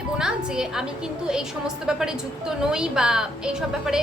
ভেবো না যে আমি কিন্তু এই সমস্ত ব্যাপারে যুক্ত নই বা এই সব ব্যাপারে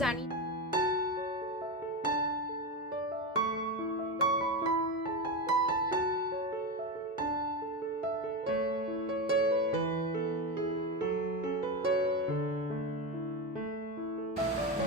জানি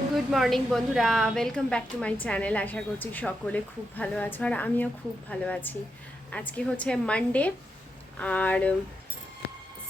গুড মর্নিং বন্ধুরা। Welcome back to my channel আশা করছি সকলে খুব ভালো আছো, আর আমিও খুব ভালো আছি। আজকে হচ্ছে মানডে আর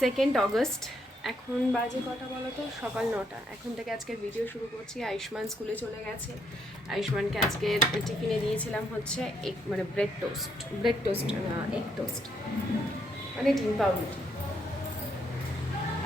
সেকেন্ড অগস্ট এখন বাজে কটা বলো তো সকাল নটা। এখন থেকে আজকে ভিডিও শুরু করছি। আয়ুষ্মান স্কুলে চলে গেছে। আয়ুষ্মানকে আজকে টিফিনে দিয়েছিলাম হচ্ছে এক মানে ব্রেড টোস্ট ব্রেড টোস্ট না এগ টোস্ট মানে ডিম পাউরুটি।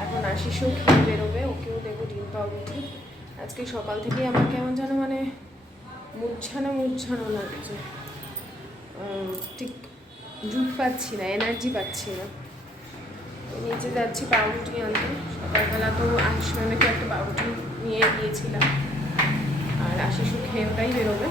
এখন আশিসও খেয়ে বেরোবে। ওকেও দেবো ডিম পাউরুটি। আজকে সকাল থেকেই আমার কেমন যেন মানে মূর্ছানো মূর্ছানো লাগছে। ঠিক জুট পাচ্ছি না এনার্জি পাচ্ছি না। নিচে যাচ্ছি পাউরুটি আনতে। সকালবেলা তো আয়ুষ্মানকে একটা পাউরুটি নিয়ে গিয়েছিলাম। আর আশিসও খেয়ে ওটাই বেরোবে।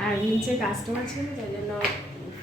আর নিচে কাস্টমার ছিল তাই জন্য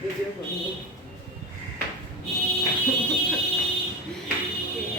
ভিডিও করিনি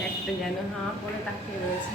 একটা যেন হাঁ করে তাকিয়ে রয়েছে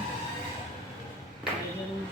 আর যেন-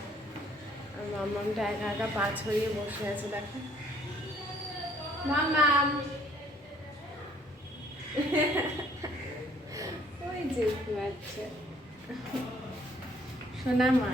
মামামটা একা একা পা ছড়িয়ে বসে আছে দেখো। মামাম ওই যে আচ্ছা সোনা মা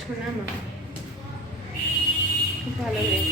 সোনা মা। খুব ভালো মেয়ে।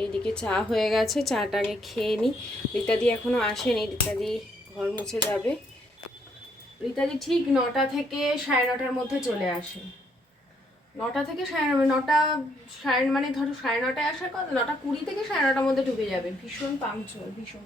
এইদিকে চা হয়ে গেছে চাটা আগে খেয়ে নিই রীতাদি এখনও আসেনি রীতাদি ঘর মুছে যাবে। রীতাদি ঠিক নটা থেকে সাড়ে নটার মধ্যে চলে আসে। নটা থেকে সাড়ে নটা সাড়ে মানে ধরো সাড়ে নটায় আসার কথা, নটা কুড়ি থেকে সাড়ে নটার মধ্যে ঢুকে যাবে। ভীষণ পাংচুয়াল, ভীষণ।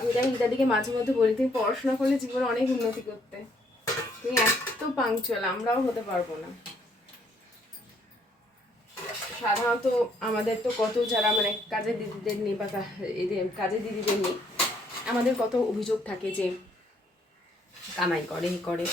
আমি তাই রীতাদিকে মাঝে মধ্যে বলি, তুমি পড়াশোনা করলে জীবনে অনেক উন্নতি করতে। তুমি এত পাংচুয়াল, আমরাও হতে পারব না। সাধারণত আমাদের তো কত যারা মানে কাজের দিদিদের নেই বা এদের, কাজের দিদিদের নেই আমাদের কত অভিযোগ থাকে যে কামাই করে করে।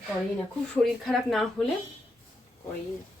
করেই না, খুব শরীর খারাপ না হলে করেই না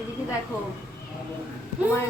এদিকে দেখো তোমার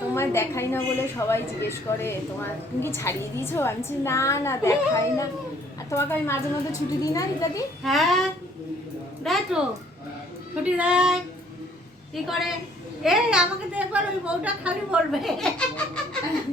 তোমার দেখাই না বলে সবাই জিজ্ঞেস করে তোমার তুমি কি ছাড়িয়ে দিয়েছ? আমি বলছি, না না দেখাই না। আর তোমাকে আমি মাঝে মধ্যে ছুটি দিই না রীতাদি? হ্যাঁ। দেয় তো ছুটি দেয়। কি করে? এই আমাকে তো একবার ওই বউটা খালি বলবে।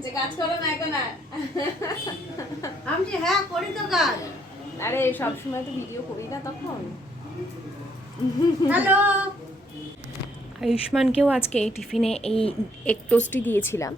যে কাজ করো না এখন আর। আমি যে হ্যাঁ করি তো কাজ। আরে সবসময় তো ভিডিও করি না তখন। হ্যালো আয়ুষ্মানকেও আজকে টিফিনে এই এক টোস্টই দিয়েছিলাম।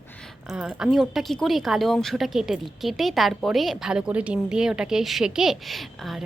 আমি ওরটা কি করি কালো অংশটা কেটে দিই? কেটে তারপরে ভালো করে ডিম দিয়ে ওটাকে সেকে আর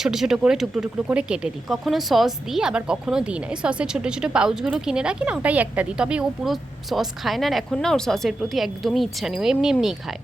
ছোট ছোট করে টুকরো টুকরো করে কেটে দিই। কখনো সস দিই, আবার কখনো দিই না। এই সসের ছোটো ছোটো পাউচগুলো কিনে রাখি না, ওটাই একটা দিই। তবে ও পুরো সস খায় না আর এখন না ওর সসের প্রতি একদমই ইচ্ছা নেই। ও এমনি এমনিই খায়।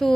তো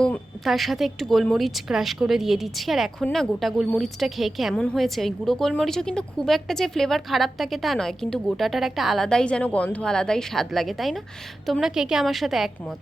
তার সাথে একটু গোলমরিচ ক্রাশ করে দিয়ে দিচ্ছি। আর এখন না গোটা গোলমরিচটা খেয়ে এমন হয়েছে? ওই গুঁড়ো গোলমরিচও কিন্তু খুব একটা যে ফ্লেভার খারাপ থাকে তা নয়। কিন্তু গোটাটার একটা আলাদাই যেন গন্ধ, আলাদাই স্বাদ লাগে, তাই না? তোমরা কে কে আমার সাথে একমত?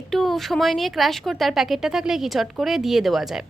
একটু সময় নিয়ে ক্রাশ করতে আর প্যাকেটটা থাকলে কি চট করে দিয়ে দেওয়া যায়।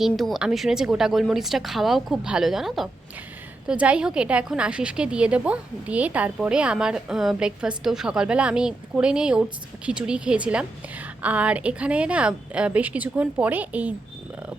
কিন্তু আমি শুনেছি গোটা গোলমরিচটা খাওয়াও খুব ভালো, জানো তো? তো যাই হোক, এটা এখন আশিসকে দিয়ে দেবো। দিয়ে তারপরে আমার ব্রেকফাস্ট তো সকালবেলা আমি করে নিয়ে ওটস খিচুড়ি খেয়েছিলাম। আর এখানে না বেশ কিছুক্ষণ পরে এই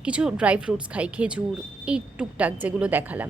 কিছু ড্রাই ফ্রুটস খাই, খেজুর, এই টুকটাক যেগুলো দেখালাম।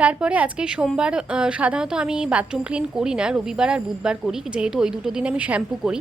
তারপরে আজকে সোমবার সাধারণত আমি বাথরুম ক্লিন করি না, রবিবার আর বুধবার করি, যেহেতু ওই দুটো দিন আমি শ্যাম্পু করি।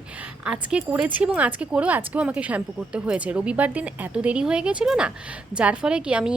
আজকে করেছি এবং আজকে করেও আজকেও আমাকে শ্যাম্পু করতে হয়েছে। রবিবার দিন এত দেরি হয়ে গেছিল না, যার ফলে কি আমি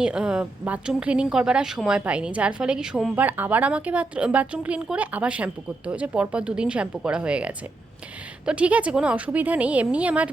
বাথরুম ক্লিনিং করবার আর সময় পাইনি। যার ফলে কি সোমবার আবার আমাকে বাথরুম ক্লিন করে আবার শ্যাম্পু করতে হয়েছে, পরপর দুদিন শ্যাম্পু করা হয়ে গেছে। তো ঠিক আছে, কোনো অসুবিধা নেই। এমনি আমার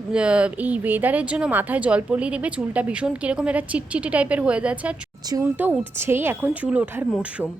এই ওয়েদারের জন্য মাথায় জল পড়লেই দেখবে চুলটা ভীষণ কীরকম একটা চিটচিটি টাইপের হয়ে যাচ্ছে। আর চুল তো উঠছেই, এখন চুল ওঠার মরশুম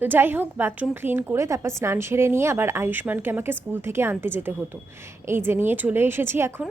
তো যাই হোক বাথরুম ক্লিন করে তারপর স্নান সেরে নিয়ে আবার আয়ুষ্মানকে আমাকে স্কুল থেকে আনতে যেতে হতো। এই যে নিয়ে চলে এসেছি এখন।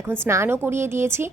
এখন স্নানও করিয়ে দিয়েছি।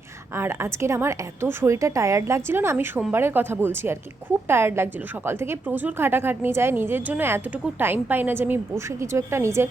আর আজকের আমার এত শরীরটা টায়ার্ড লাগছিল না, আমি সোমবারের কথা বলছি আর কি। খুব টায়ার্ড লাগছিল। সকাল থেকে প্রচুর খাটাখাটনি যায়, নিজের জন্য এতটুকু টাইম পাই না যে আমি বসে কিছু একটা নিজের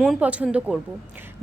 মন পছন্দ করব।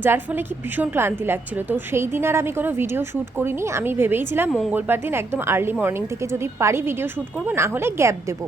যার ফলে কি ভীষণ ক্লান্তি লাগছিল। তো সেই দিন আর আমি কোনো ভিডিও শ্যুট করিনি। আমি ভেবেইছিলাম মঙ্গলবার দিন একদম আর্লি মর্নিং থেকে যদি পারি ভিডিও শ্যুট করব, না হলে গ্যাপ দেবো।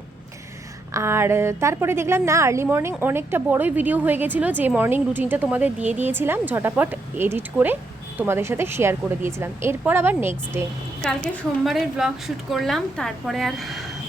আর তারপরে দেখলাম, না আর্লি মর্নিং অনেকটা বড়ই ভিডিও হয়ে গেছিল। যে মর্নিং রুটিনটা তোমাদের দিয়ে দিয়েছিলাম, ঝটাপট এডিট করে তোমাদের সাথে শেয়ার করে দিয়েছিলাম। এরপর আবার নেক্সট ডে কালকে সোমবারের ব্লগ শ্যুট করলাম তারপরে আর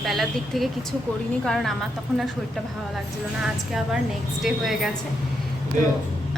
বেলার দিক থেকে কিছু করিনি কারণ আমার তখন আর শরীরটা ভালো লাগছিল না। আজকে আবার নেক্সট ডে হয়ে গেছে। তো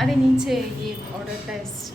আরে নিচে ইয়ে অর্ডারটা এসছে।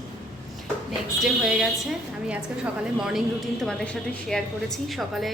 নেক্সট ডে হয়ে গেছে। আমি আজকে সকালে মর্নিং রুটিন তোমাদের সাথে শেয়ার করেছি। সকালে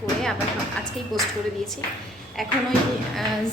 করে আবার আজকেই পোস্ট করে দিয়েছি। এখন ওই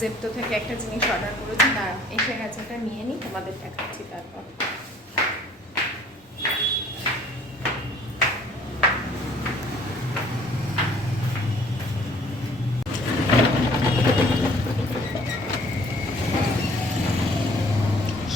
জেপ্টো থেকে একটা জিনিস অর্ডার করেছি তার এসে গেছে ওটা নিয়ে নিই তোমাদের দেখাচ্ছি তারপর।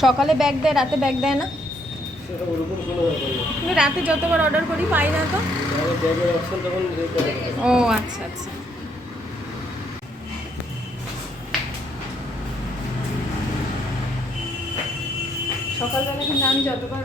সকালে ব্যাগ দেয় রাতে ব্যাগ দেয় না? রাতে যতবার অর্ডার করি পাই না তো? ও আচ্ছা আচ্ছা। সকালবেলা কিন্তু আমি যতবার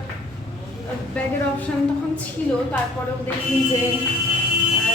ব্যাগের অপশান তখন ছিল তারপরেও দেখি যে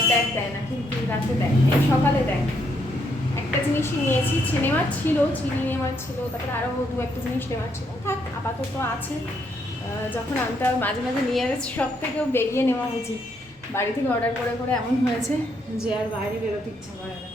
ব্যাগ দেয় না কিন্তু রাতে দেয় সকালে দেয়। একটা জিনিসই নিয়েছি নেওয়ার ছিল, চিনি নেওয়ার ছিল, তারপরে আরও দু একটা জিনিস নেওয়ার ছিল। থাক, আপাতত আছে। যখন আনতে হবে মাঝে মাঝে নিয়ে গেছি সব থেকেও বেরিয়ে নেওয়া উচিত। বাড়ি থেকে অর্ডার করে করে এমন হয়েছে যে আর বাইরে বেরোতে ইচ্ছা করে না।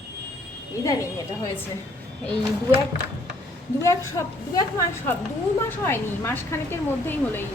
ইদানিং এটা হয়েছে। এই দু এক দু এক সব, দু এক মাস সব, দু মাস হয়নি মাস খানেকের মধ্যেই হলো এই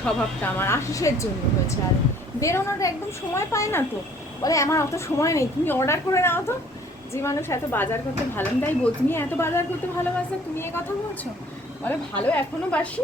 স্বভাবটা আমার, আশিসের জন্য হয়েছে। আর বেরোনোর একদম সময় পায় না তো। বলে, আমার অত সময় নেই, তুমি অর্ডার করে নাও তো। যে মানুষ এত বাজার করতে ভালো তাই বল তুমি এত বাজার করতে ভালোবাসো, তুমি এ কথা বলছো? বলে ভালো এখনও বাসি?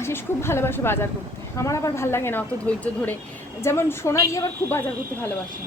আশিস খুব ভালোবাসে বাজার করতে। আমার আবার ভালো লাগে না অত ধৈর্য ধরে। যেমন সোনালি আবার খুব বাজার করতে ভালোবাসে।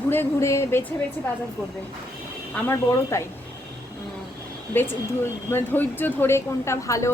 ঘুরে ঘুরে বেছে বেছে বাজার করবে। আমার বড় তাই। বেছে মানে ধৈর্য ধরে কোনটা ভালো,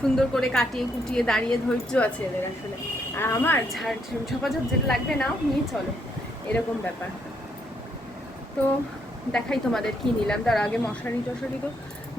সুন্দর করে কাটিয়ে কুটিয়ে দাঁড়িয়ে ধৈর্য আছে এদের আসলে। আর আমার ঝাড় ঝপাঝপ যেটা লাগবে নাও, নিয়ে চলো। এরকম ব্যাপার। তো দেখাই তোমাদের কি নিলাম। তার আগে মশারি টশারি তো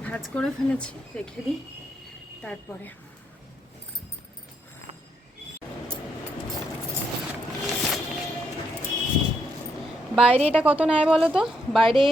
ভাজ করে ফেলেছি, রেখে দিই। তারপরে বাইরে এটা কত নেয় বলো তো? বাইরে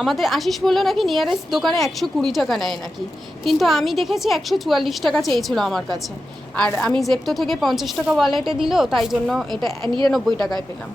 আমাদের আশিস বলল নাকি নিয়ারেস্ট দোকানে একশো কুড়ি টাকা নেয় নাকি? কিন্তু আমি দেখেছি একশো চুয়াল্লিশ টাকা চেয়েছিল আমার কাছে। আর আমি জেপ্টো থেকে পঞ্চাশ টাকা ওয়ালেটে দিল, তাই জন্য এটা নিরানব্বই টাকায় পেলাম।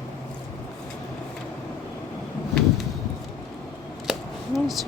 বুঝছ?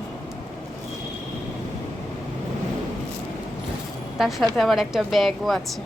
তার সাথে আবার একটা ব্যাগও আছে।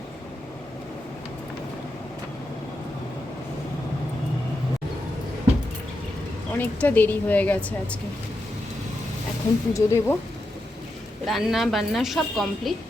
অনেকটা দেরি হয়ে গেছে আজকে। এখন পুজো দেব। রান্না বান্না সব কমপ্লিট।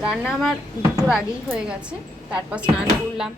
রান্না আমার দুটোর আগেই হয়ে গেছে। তারপর স্নান করলাম।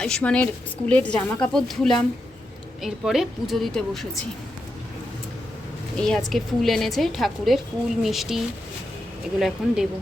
আয়ুষ্মানের স্কুলের জামা কাপড় ধুলাম। এরপরে পুজো দিতে বসেছি। এই আজকে ফুল এনেছে, ঠাকুরের ফুল, মিষ্টি, এগুলো এখন দেব।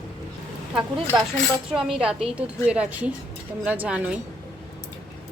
ঠাকুরের বাসনপত্র আমি রাতেই তো ধুয়ে রাখি, তোমরা জানোই।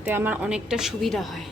তো আমার অনেকটা সুবিধা হয়।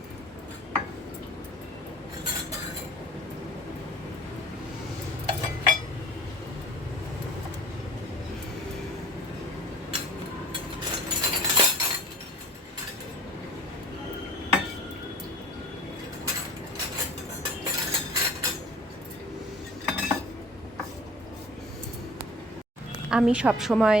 আমি সব সময়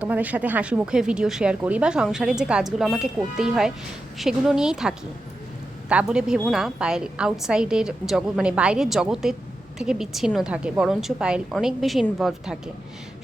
তোমাদের সাথে হাসি মুখে ভিডিও শেয়ার করি বা সংসারের যে কাজগুলো আমাকে করতেই হয়, সেগুলো নিয়েই থাকি। তা বলে ভেবো না পায়েল আউটসাইডের জগৎ মানে বাইরের জগতের থেকে বিচ্ছিন্ন থাকে, বরঞ্চ পায়েল অনেক বেশি ইনভলভ থাকে।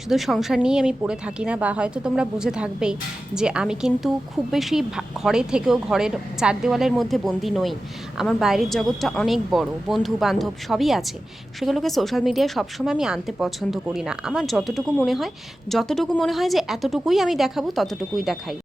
শুধু সংসার নিয়েই আমি পড়ে থাকি না, বা হয়তো তোমরা বুঝে থাকবেই যে আমি কিন্তু খুব বেশি ঘরে থেকেও ঘরের চার দেওয়ালের মধ্যে বন্দি নই। আমার বাইরের জগৎটা অনেক বড়, বন্ধু, বান্ধব সবই আছে। সেগুলোকে সোশ্যাল মিডিয়ায় সবসময় আমি আনতে পছন্দ করি না। আমার যতটুকু মনে হয়, যতটুকু মনে হয় যে এতটুকুই আমি দেখাবো, ততটুকুই দেখাই।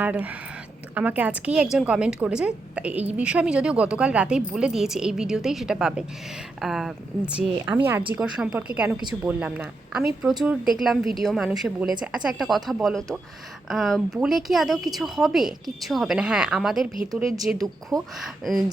আর আমাকে আজকেই একজন কমেন্ট করেছে এই বিষয়ে আমি যদিও গতকাল রাতেই বলে দিয়েছি, এই ভিডিওতেই সেটা পাবে। যে আমি আরজিকর সম্পর্কে কেন কিছু বললাম না? আমি প্রচুর দেখলাম ভিডিও, মানুষে বলেছে। আচ্ছা একটা কথা বলো তো বলে কি আদৌ কিছু হবে? কিচ্ছু হবে না। হ্যাঁ আমাদের ভেতরের যে দুঃখ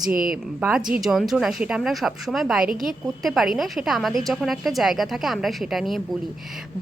যে, বা যে যন্ত্রণা, সেটা আমরা সবসময় বাইরে গিয়ে করতে পারি না। সেটা আমাদের যখন একটা জায়গা থাকে, আমরা সেটা নিয়ে বলি।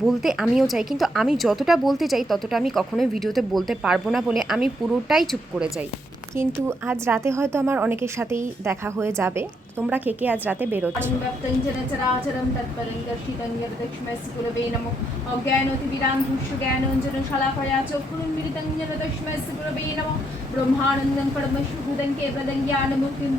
বলতে আমিও চাই, কিন্তু আমি যতটা বলতে চাই, ততটা আমি কখনোই ভিডিওতে বলতে পারব না বলে আমি পুরোটাই চুপ করে যাই কিন্তু আজ রাতে হয়তো আমার অনেকের সাথেই দেখা হয়ে যাবে তোমরা কে কে আজ রাতে বেরোচ্ছ व्याप्तं जन चराचरं तत्परं दर्शितं यदक्षमस्य गुरवे नमो अज्ञानोतिविरान्धुष्यज्ञानोञ्जनं शलाकया चक्षुरुन्मिलितं येन तस्मैस्य गुरवे नमो ब्रह्मानन्दं परमशुभदं केवलं ज्ञानमुक्तिं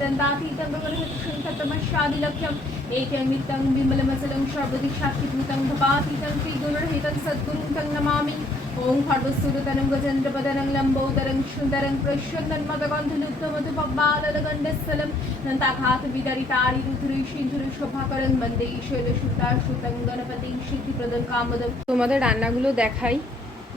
दन्तातीतं गगनहृतं तत्तमशादिलक्ष्यम् एकमित्तं विमलमचलं सर्वदिशाक्षिभूतं भवातीतं श्रीगुरुरहितं सद्गुरुं तं नमामि ওং খর্বসুরতনং গজেন্দ্রপদনং লম্বোদরং সুন্দরং প্রসন্নন মদগন্ধলুপ্তমধু পব্বালগণ্ডস্থলম নন্তাঘাত বিদারিতারি ঋতুরিষিধুরি শোভাকরং বন্দে শৈল সুতা সুতং গণপতি সিদ্ধিপ্রদম কামদম তোমাদের রান্নাগুলো দেখাই।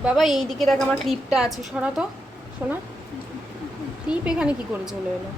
বাবা এই দিকে দেখ আমার ক্লিপটা আছে। সরা তো? শোনা? ক্লিপ এখানে কি করে চলে এলো?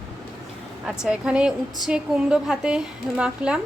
আচ্ছা এখানে উচ্ছে, কুমড়ো ভাতে মাখলাম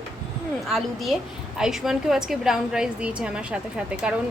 আলু দিয়ে। আয়ুষ্মানকেও আজকে ব্রাউন রাইস দিয়েছে আমার সাথে সাথে। কারণ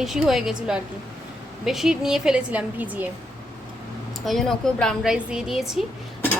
বেশি হয়ে গেছিল আর কি। বেশি নিয়ে ফেলেছিলাম ভিজিয়ে। ওই জন্য ওকেও ব্রাউন রাইস দিয়ে দিয়েছি।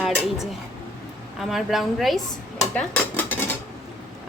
আর এই যে আমার ব্রাউন রাইস এটা।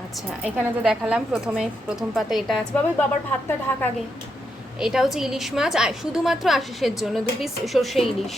আচ্ছা এখানে তো দেখালাম প্রথমে প্রথম পাতে এটা আছে। বাবা বাবার ভাতটা ঢাক আগে। এটা হচ্ছে ইলিশ মাছ। আর শুধুমাত্র আশিসের জন্য দু পিস সর্ষে ইলিশ।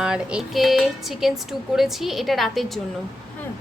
আর একে চিকেন স্টু করেছি এটা রাতের জন্য। হ্যাঁ।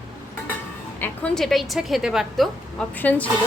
এখন যেটা ইচ্ছা খেতে পারতো অপশন ছিল।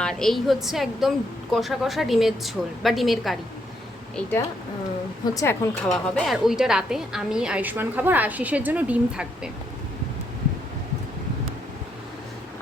আর এই হচ্ছে একদম কষা কষা ডিমের ঝোল বা ডিমের কারি। এইটা হচ্ছে এখন খাওয়া হবে। আর ওইটা রাতে আমি আয়ুষ্মান খাব আর আশিসের জন্য ডিম থাকবে।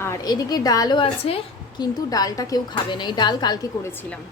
আর এদিকে ডালও আছে, কিন্তু ডালটা কেউ খাবে না। এই ডাল কালকে করেছিলাম।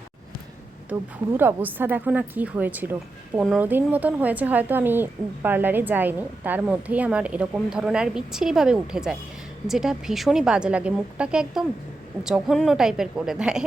তো ভুরুর অবস্থা দেখো না কি হয়েছিল। পনেরো দিন মতন হয়েছে, হয়তো আমি পার্লারে যাইনি। তার মধ্যেই আমার এরকম ধরনের বিচ্ছিরিভাবে উঠে যায়, যেটা ভীষণই বাজে লাগে। মুখটাকে একদম জঘন্য টাইপের করে দেয়।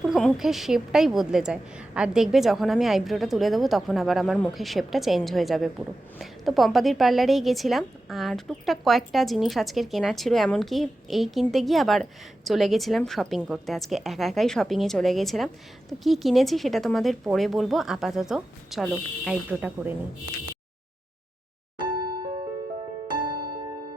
পুরো মুখের শেপটাই বদলে যায়। আর দেখবে যখন আমি আইব্রোটা তুলে দেবো, তখন আবার আমার মুখের শেপটা চেঞ্জ হয়ে যাবে পুরো। তো পম্পাদির পার্লারেই গেছিলাম, আর টুকটাক কয়েকটা জিনিস আজকের কেনার ছিল। এমনকি এই কিনতে গিয়ে আবার চলে গেছিলাম শপিং করতে। আজকে একা একাই শপিংয়ে চলে গেছিলাম। তো কি কিনেছি সেটা তোমাদের পরে বলব। আপাতত চলো আইব্রোটা করে নিই।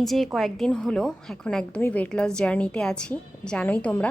আমি যে কয়েকদিন হলো এখন একদমই ওয়েট লস জার্নিতে আছি, জানোই তোমরা।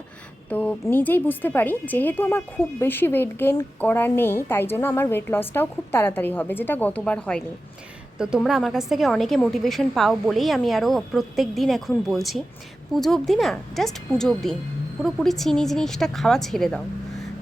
তো নিজেই বুঝতে পারি, যেহেতু আমার খুব বেশি ওয়েট গেইন করা নেই, তাই জন্য আমার ওয়েট লসটাও খুব তাড়াতাড়ি হবে, যেটা গতবার হয়নি। তো তোমরা আমার কাছ থেকে অনেকে মোটিভেশন পাও বলেই আমি আরও প্রত্যেক দিন এখন বলছি, পুজো অবধি না জাস্ট পুজো অবধি, পুরোপুরি চিনি জিনিসটা খাওয়া ছেড়ে দাও।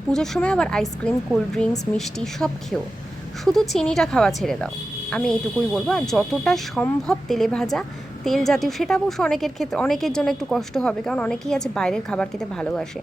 পুজোর সময় আবার আইসক্রিম কোল্ড ড্রিঙ্কস মিষ্টি সব খেও, শুধু চিনিটা খাওয়া ছেড়ে দাও। আমি এইটুকুই বলব। আর যতটা সম্ভব তেলে ভাজা, তেল জাতীয় সেটা অবশ্য অনেকের ক্ষেত্রে, অনেকের জন্য একটু কষ্ট হবে, কারণ অনেকেই আছে বাইরের খাবার খেতে ভালোবাসে।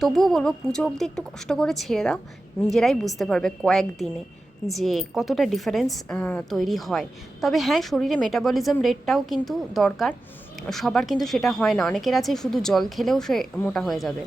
তবুও বলব, পুজো অবধি একটু কষ্ট করে ছেড়ে দাও, নিজেরাই বুঝতে পারবে কয়েকদিনে যে কতটা ডিফারেন্স তৈরি হয়। তবে হ্যাঁ শরীরে মেটাবলিজম রেটটাও কিন্তু দরকার, সবার কিন্তু সেটা হয় না। অনেকের আছে শুধু জল খেলেও সে মোটা হয়ে যাবে।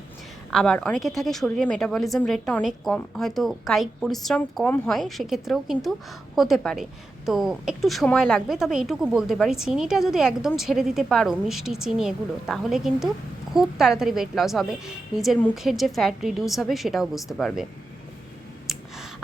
আবার অনেকের থাকে শরীরে মেটাবলিজম রেটটা অনেক কম, হয়তো কায়িক পরিশ্রম কম হয়, সেক্ষেত্রেও কিন্তু হতে পারে। তো একটু সময় লাগবে, তবে এইটুকু বলতে পারি, চিনিটা যদি একদম ছেড়ে দিতে পারো, মিষ্টি, চিনি এগুলো, তাহলে কিন্তু খুব তাড়াতাড়ি ওয়েট লস হবে, নিজের মুখের যে ফ্যাট রিডিউস হবে সেটাও বুঝতে পারবে।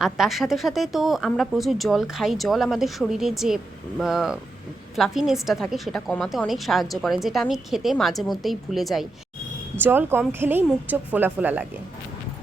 আর তার সাথে সাথে তো আমরা প্রচুর জল খাই, জল আমাদের শরীরে যে ফ্লাফিনেসটা থাকে সেটা কমাতে অনেক সাহায্য করে, যেটা আমি খেতে মাঝে মধ্যেই ভুলে যাই। জল কম খেলেই মুখ চোখ ফোলা ফোলা লাগে।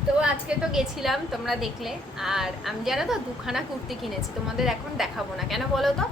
তো আজকে তো গেছিলাম তোমরা দেখলে, আর আমি জানো তো দুখানা কুর্তি কিনেছি, তোমাদের এখন দেখাবো না। কেন বলো তো?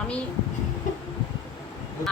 আমি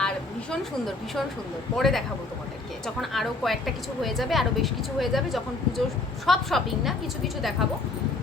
আর ভীষণ সুন্দর ভীষণ সুন্দর। পরে দেখাবো তোমাদেরকে। যখন আরও কয়েকটা কিছু হয়ে যাবে আরও বেশ কিছু হয়ে যাবে, যখন পুজো সব শপিং না, কিছু কিছু দেখাবো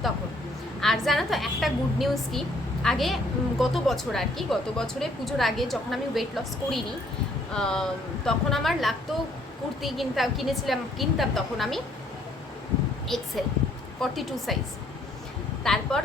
তখন। আর জানো তো, একটা গুড নিউজ কি? আগে গত বছর আর কি, গত বছরে পুজোর আগে যখন আমি ওয়েট লস করিনি তখন আমার লাগতো কুর্তি কিনতাম কিনেছিলাম, কিনতাম তখন আমি এক্সেল ফর্টি টু সাইজ তারপর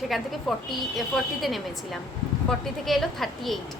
সেখান থেকে ফর্টি ফর্টিতে নেমেছিলাম। ফর্টি থেকে এলো থার্টি এইট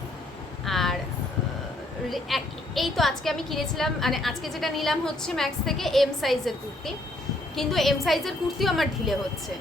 আর এই তো আজকে আমি কিনেছিলাম মানে আজকে যেটা নিলাম হচ্ছে ম্যাক্স থেকে এম সাইজের কুর্তি। কিন্তু এম সাইজের কুর্তিও আমার ঢিলে হচ্ছে।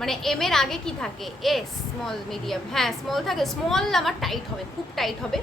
মানে এম এর আগে কি থাকে? এস স্মল মিডিয়াম হ্যাঁ স্মল থাকে। স্মল আমার টাইট হবে, খুব টাইট হবে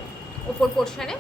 ওপর পোর্শনে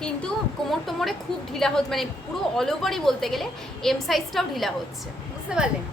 কিন্তু কোমর টোমরে খুব ঢিলা হচ্ছে মানে পুরো অল ওভারই বলতে গেলে এম সাইজটাও ঢিলা হচ্ছে, বুঝতে পারলেন?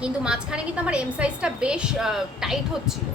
কিন্তু মাঝখানে কিন্তু আমার এম সাইজটা বেশ টাইট হচ্ছিল।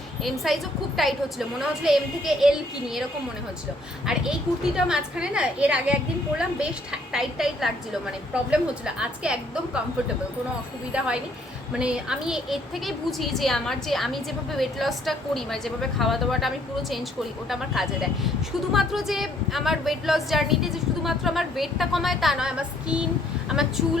এম সাইজও খুব টাইট হচ্ছিল। মনে হচ্ছিল এম থেকে এল কিনি, এরকম মনে হচ্ছিল। আর এই কুর্তিটা মাঝখানে না, এর আগে একদিন পরলাম, বেশ টাইট টাইট লাগছিল। মানে প্রবলেম হচ্ছিল। আজকে একদম কমফোর্টেবল কোনো অসুবিধা হয়নি। মানে আমি এর থেকেই বুঝি যে আমার যে, আমি যেভাবে ওয়েট লসটা করি মানে যেভাবে খাওয়া দাওয়াটা আমি পুরো চেঞ্জ করি, ওটা আমার কাজে দেয়। শুধুমাত্র যে আমার ওয়েট লস জার্নিতে যে শুধুমাত্র আমার ওয়েটটা কমায় তা নয়, আমার স্কিন আমার চুল,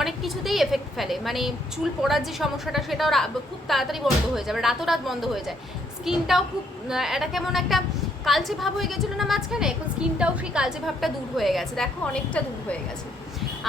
অনেক কিছুতেই এফেক্ট ফেলে। মানে চুল পড়ার যে সমস্যাটা, সেটাও খুব তাড়াতাড়ি বন্ধ হয়ে যাবে রাতোরাত বন্ধ হয়ে যায়। স্কিনটাও খুব এটা কেমন একটা কালচে ভাব হয়ে গেছিল না মাঝখানে? এখন স্কিনটাও সেই কালচে ভাবটা দূর হয়ে গেছে। দেখো, অনেকটা দূর হয়ে গেছে।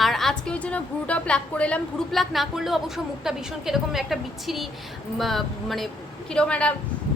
আর আজকে ওই জন্য ভুরুটাও প্লাক করে এলাম। ভুরু প্লাক না করলেও অবশ্য মুখটা ভীষণ কীরকম একটা বিচ্ছিরি মানে কীরকম একটা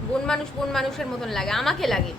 বন মানুষ, বন মানুষের মতন লাগে। আমাকে লাগে।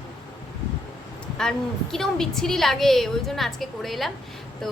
আর কীরকম বিচ্ছিরি লাগে, ওই জন্য আজকে করে এলাম। তো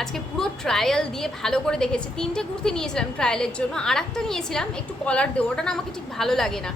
আজকে পুরো ট্রায়াল দিয়ে ভালো করে দেখেছি। তিনটে কুর্তি নিয়েছিলাম ট্রায়ালের জন্য। আর একটা নিয়েছিলাম, একটু কলার দেবো ওটা না আমাকে ঠিক ভালো লাগে না।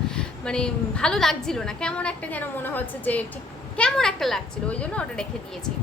মানে ভালো লাগছিল না। কেমন একটা যেন মনে হচ্ছে যে ঠিক কেমন একটা লাগছিল, ওই জন্য ওটা রেখে দিয়েছি।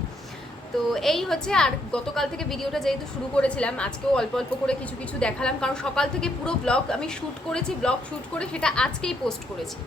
তো এই হচ্ছে, আর গতকাল থেকে ভিডিওটা যেহেতু শুরু করেছিলাম, আজকেও অল্প অল্প করে কিছু কিছু দেখালাম, কারণ সকাল থেকে পুরো ব্লগ আমি শ্যুট করেছি ব্লগ শ্যুট করে সেটা আজকেই পোস্ট করেছি।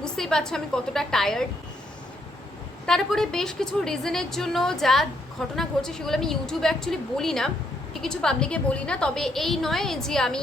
বুঝতেই পারছ আমি কতটা টায়ার্ড তারপরে বেশ কিছু রিজনের জন্য যা ঘটনা ঘটছে সেগুলো আমি ইউটিউবে অ্যাকচুয়ালি বলি না, কিছু পাবলিকে বলি না, তবে এই নয় যে আমি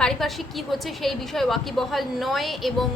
পারিপার্শ্বিক কী হচ্ছে সেই বিষয়ে ওয়াকিবহাল নয় এবং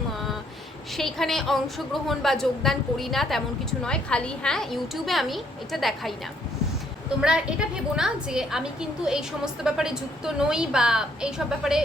সেইখানে অংশগ্রহণ বা যোগদান করি না তেমন কিছু নয়। খালি হ্যাঁ ইউটিউবে আমি এটা দেখাই না। তোমরা এটা ভেবো না যে আমি কিন্তু এই সমস্ত ব্যাপারে যুক্ত নই বা এই সব ব্যাপারে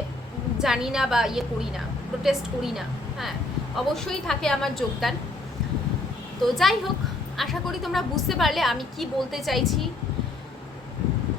জানি না বা ইয়ে করি না প্রোটেস্ট করি না। হ্যাঁ অবশ্যই থাকে আমার যোগদান। তো যাই হোক, আশা করি তোমরা বুঝতে পারলে আমি কি বলতে চাইছি।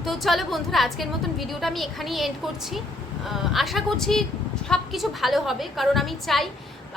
তো চলো বন্ধুরা, আজকের মতন ভিডিওটা আমি এখানেই এন্ড করছি। আশা করছি সব কিছু ভালো হবে, কারণ আমি চাই,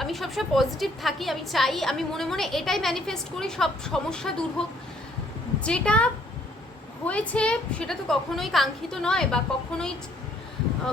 আমি সবসময় পজিটিভ থাকি, আমি চাই, আমি মনে মনে এটাই ম্যানিফেস্ট করি, সব সমস্যা দূর হোক। যেটা হয়েছে সেটা তো কখনোই কাঙ্ক্ষিত নয় বা কখনোই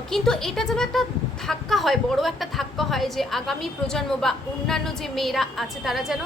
কিন্তু এটা যেন একটা ধাক্কা হয়, বড় একটা ধাক্কা হয় যে আগামী প্রজন্ম বা অন্যান্য যে মেয়েরা আছে তারা যেন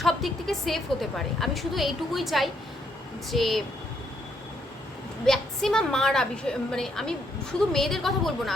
সব দিক থেকে সেফ হতে পারে। আমি শুধু এইটুকুই চাই যে ম্যাক্সিমাম মারা বিষয় মানে আমি শুধু মেয়েদের কথা বলব না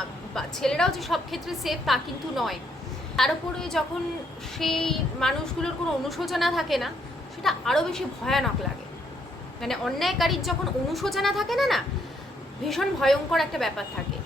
ছেলেরাও যে সব ক্ষেত্রে সেফ তা কিন্তু নয়। তার উপরে যখন সেই মানুষগুলোর কোনো অনুশোচনা থাকে না, সেটা আরও বেশি ভয়ানক লাগে। মানে অন্যায়কারীর যখন অনুশোচনা থাকে না না, ভীষণ ভয়ঙ্কর একটা ব্যাপার থাকে।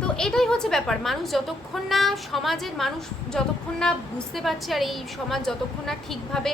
তো এটাই হচ্ছে ব্যাপার, মানুষ যতক্ষণ না, সমাজের মানুষ যতক্ষণ না বুঝতে পারছে আর এই সমাজ যতক্ষণ না ঠিকভাবে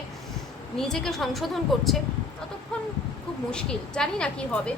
নিজেকে সংশোধন করছে মুশকিল। জানি না কি হবে।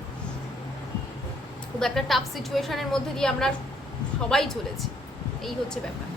খুব একটা টাফ সিচুয়েশনের মধ্যে দিয়ে আমরা সবাই চলেছি। এই হচ্ছে ব্যাপার।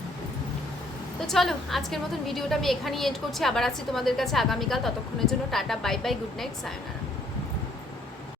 তো চলো, আজকের মতন ভিডিওটা আমি এখানেই এন্ড করছি। আবার আসছি তোমাদের কাছে আগামীকাল। ততক্ষণের জন্য tata bye bye good night sayonara